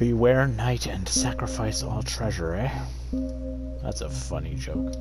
Beware night and sacrifice all treasure, eh? That's a funny joke.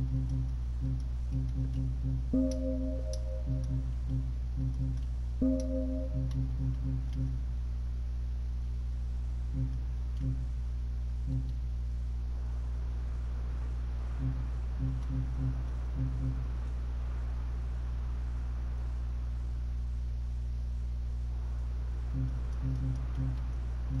Hmm.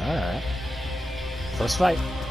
Alright. First fight.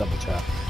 Double tap.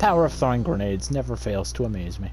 Power of throwing grenades never fails to amaze me.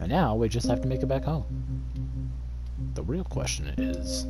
And now we just have to make it back home. The real question is...